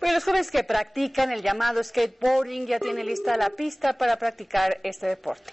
Pues los jóvenes que practican el llamado skateboarding ya tienen lista la pista para practicar este deporte.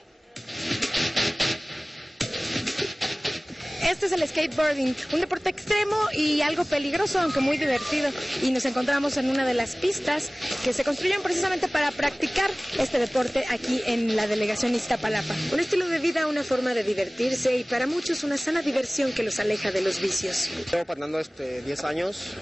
Este es el skateboarding, un deporte extremo y algo peligroso, aunque muy divertido. Y nos encontramos en una de las pistas que se construyen precisamente para practicar este deporte aquí en la delegación Iztapalapa. Un estilo de vida, una forma de divertirse y para muchos una sana diversión que los aleja de los vicios. Llevo patinando este 10 años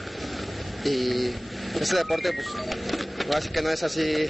y este deporte pues que no es así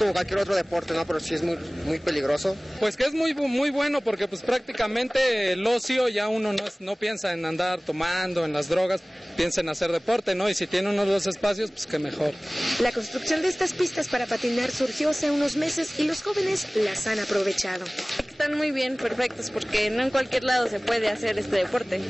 como cualquier otro deporte, ¿no? Pero sí es muy, muy peligroso. Pues que es muy, muy bueno porque pues prácticamente el ocio ya uno no, no piensa en andar tomando, en las drogas, piensa en hacer deporte, ¿no? Y si tiene unos dos espacios, pues que mejor. La construcción de estas pistas para patinar surgió hace unos meses y los jóvenes las han aprovechado. Están muy bien, perfectos, porque no en cualquier lado se puede hacer este deporte.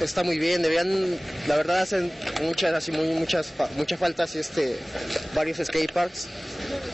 Está muy bien, debían, la verdad hacen muchas, así muy, muchas, muchas faltas este, varios skateparks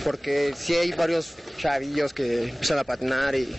porque sí hay varios chavillos que empiezan a patinar y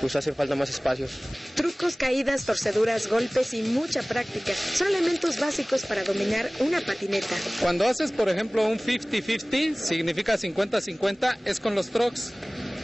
pues hace falta más espacios. Trucos, caídas, torceduras, golpes y mucha práctica son elementos básicos para dominar una patineta. Cuando haces, por ejemplo, un 50-50, significa 50-50, es con los trucks,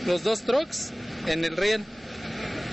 los dos trucks en el riel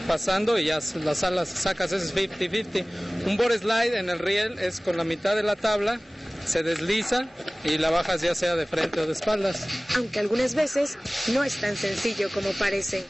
pasando y ya las alas sacas ese 50-50. Un board slide en el riel es con la mitad de la tabla se desliza y la bajas ya sea de frente o de espaldas. Aunque algunas veces no es tan sencillo como parece.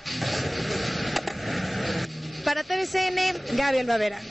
Para TVCN, Gabriel Bavera.